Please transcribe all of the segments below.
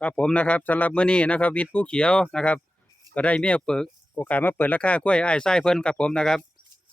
ครับผมนะครับสำหรับมื้อนี้นะครับ วิทย์ผู้เขียวนะครับ ก็ได้มีเปิดโอกาสมาเปิดราคากล้วยอ้ายไส้เพิ่นครับผมนะครับ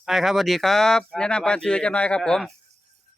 อ้ายครับสวัสดีครับแนะนำปานชื่อจังหน่อยครับผม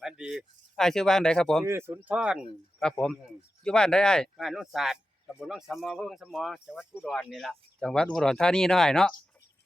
วันดีอ้ายชื่อบ้านใดครับผมชื่อสุนทรครับผมอืมอยู่บ้านใดอ้ายบ้านโนุศาสตร์ตำบลน้องสมอเพิ่งสมอจังหวัดอุดรนี่ล่ะจังหวัดอุดรธานีเนาะอ้ายเนาะ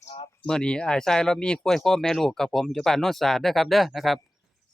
ครับมื้อนี้อ้ายไส้เรามีกล้วยโคมแม่ลูกครับผมอยู่บ้านโนนศาสตร์เด้อครับเด้อนะครับ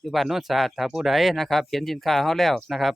อยู่บ้านโนนศาสตร์ถ้าผู้ใดนะครับเห็นสินค้าเฮาแล้วนะครับ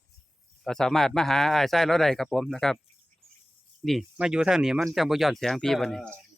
ก็สามารถมาหาอ้ายไส้เราได้ครับผมนะครับ นี่มาอยู่ทางนี้มันจังบ่ย้อนแสงพี่บัดนี้เออ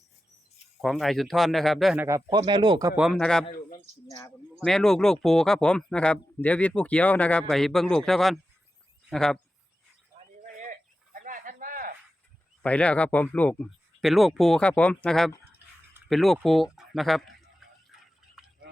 ของไอสุนทรนะครับเด้อนะครับโคมแม่ลูกครับผมนะครับให้ลูกมันกินยาผมแม่ลูกลูกผูครับผมนะครับ เดี๋ยววิทย์ผู้เขียวนะครับก็ให้เบิ่งลูกซะก่อนนะครับอันนี้ไว้เอ๊ะท่านมาท่านมาไปแล้วครับผมลูกเป็นลูกผูครับผมนะครับ เป็นลูกผูนะครับ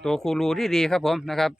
ตัวคูรูที่ดีครับผมนะครับ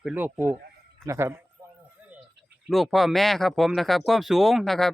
เป็นลูกผูนะครับ ลูกพ่อแม่ครับผมนะครับความสูงนะครับ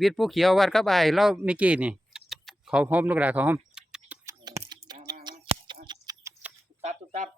วิทย์ผู้เขียววัดกับไอ้เราเมื่อกี้นี่เขาหอมลูกหลานเขาหอมมามามาตุ๊บตับ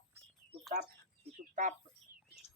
ตุ๊บตับตุ๊บตับตุ๊บตับ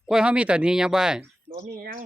กล้วยเขามีตัวนี้ยังบ่ายโดมียัง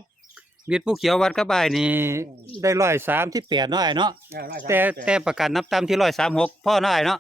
วิทย์ผู้เขียววัดกับไอ้นี่อืมได้ร้อยสามที่แปดน้อยเนาะเออร้อยสามแต่สิบปดแต่ประกันน้ำตำที่ร้อยสามหกพ่อน้อยเนาะ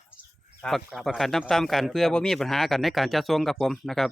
คประบคบประกันน้ำตำกันเพื่อบ่มีปัญหากันในการจัดส่งครับผมนะครับ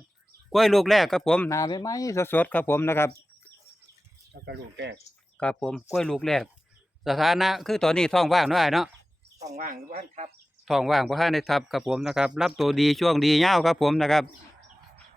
กล้วยลูกแรกครับผมหนาไม่ไหมสดๆครับผมนะครับ แล้วก็ลูกแก่ครับผมกล้วยลูกแรก สถานะคือตอนนี้ท้องว่างเนาะอ้ายเนาะต้องว่างหรือว่าทับท้องว่างบ่ทันได้ทับครับผมนะครับ รับตัวดีช่วงดียาวครับผมนะครับ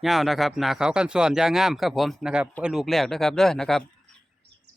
ยาวนะครับหน้าเขาขั้นซ้อนยางงามครับผมนะครับกล้วยลูกแรกนะครับเด้อนะครับ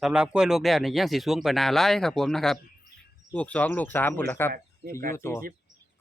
สำหรับกล้วยลูกแรกนี่ยังสิสูงไปหน้าหลายครับผมนะครับ ลูกสองลูกสามพุ่นละครับนี่สิอยู่ก็ตัวสี่สิบ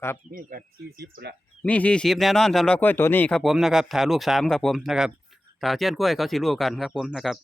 ครับนี่ก็สี่สิบพุ่นละมีสี่สิบแน่นอนสำหรับกล้วยตัวนี้ครับผมนะครับถ่าลูกสามครับผมนะครับถ่าเทียนกล้วยเขาสิลูกกันครับผมนะครับ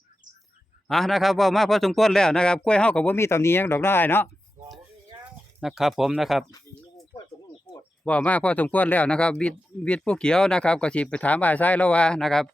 อะนะครับเว่ามาพอสมควรแล้วนะครับกล้วยเฮากับว่ามีตำหนิหยังดอกได้เนาะบอกว่ามียังนะครับ ผมนะครับสี่ลูกกล้วยสองลูกโคตรเว่ามาพอสมควรแล้วนะครับวิทย์วิทย์ผู้เขียวนะครับก็สิไปถามอ้ายไส้แล้วว่านะครับ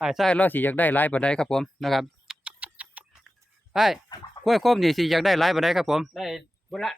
อ้ายไส้เราสิอยากได้หลายปานใดครับผมนะครับไอ้ายกล้วยคมนี่สิอยากได้หลายปานใดครับผมได้พุ่นละ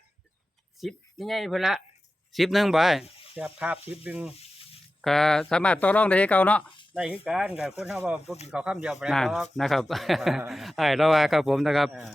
สิบนี่ไงพุ่นละสิบหนึ่งใบเสียบคาบสิบดึงก็สามารถต่อรองได้คือเก่าเนาะ ได้คือกันกับคนเฮาว่าบ่กินข้าวคำเดียวไปนั่นหรอกนะครับเออไอ้ายเราว่าครับผมนะครับเออ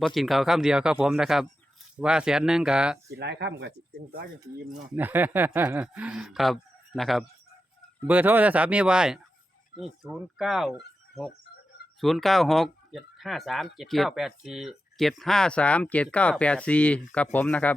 บ่กินข้าวคำเดียวครับผมนะครับ ว่าแสนหนึ่งก็ กินหลายคำก็สิเป็นตัวจังสิอิ่มเนาะครับนะครับ เบอร์โทรศัพท์มีไว้นี่ศูนย์เก้าหกศูนย์เก้าหกเจ็ดห้าสามเจ็ดเก้าแปดสี่เจ็ดห้าสามเจ็ดเก้าแปดสี่ครับผมนะครับ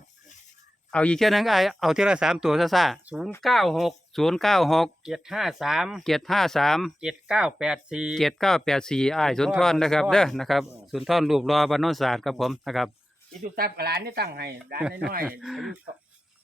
เอาอีกเท่านึงไอ้เอาทีละสามตัวซะซะศูนย์เก้าหกศูนย์เก้าหกเจ็ดห้าสามเจ็ดห้าสามเจ็ดเก้าแปดสี่เจ็ดเก้าแปดสี่ไอ้ายสุนทรนะครับเด้อนะครับสุนทรรูปรอบรรณศาสตร์ครับผมนะครับอีตุตับกับร้านนี่ตั้งให้ร้านน้อยๆอายุ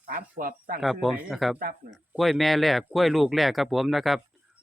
สามขวบตั้งครับผมชื่อให้นะครับอีตุตัเนี่ยกล้วยแม่แรกกล้วยลูกแรกครับผมนะครับ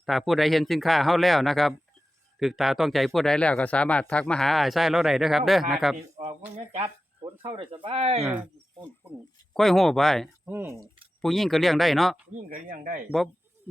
ถ้าผู้ใดเห็นสินค้าเฮาแล้วนะครับถึกตาต้องใจผู้ใดแล้วก็สามารถทักมาหาอ้ายไส้เราได้เด้อครับเด้อนะครับออกพวกนี้จับขนเข้าได้สบายอืมพุ่นพุ่น กล้วยโหบไว้อืมผู้หญิงก็เลี้ยงได้เนาะยิ่งก็เลี้ยงได้บ่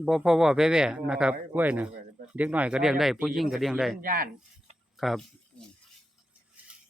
บ่พอว่าแว่ๆนะครับกล้วยน่ะ เด็กน้อยก็เลี้ยงได้ผู้หญิงก็เลี้ยงได้ ย่าน ครับอืม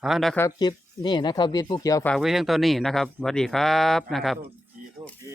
อ่านะครับคลิปนี้นะครับบิดผู้เขียวฝากไว้เพียงตัวนี้นะครับสวัสดีครับนะครับ โชดีโชคดี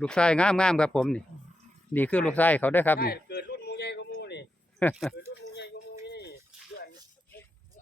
ลูกชายงามๆครับผมนี่นี่คือลูกชายเขาได้อครับนี่ ใช่เกิดรุ่นหมูใหญ่กว่าหมูนี่ เกิดรุ่นหมูใหญ่กว่าหมูนี่เดือน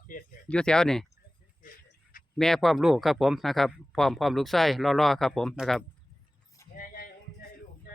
เขตเนี่ยอยู่แถวนี่ แม่พร้อมลูกครับผมนะครับพร้อมพร้อมลูกชายรอๆครับผมนะครับแม่ใหญ่หมูใหญ่ลูกใหญ่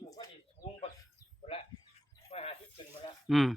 ลูกก็ดิวงบัดหมดละมาหาที่ขึ้นหมดละอืม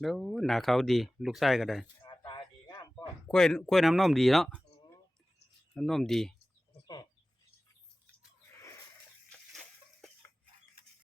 แล้วหน้าเขาดีลูกชายก็ได้ข้อกล้วยกล้วยน้ำนมดีเนาะอืมน้ำนมดี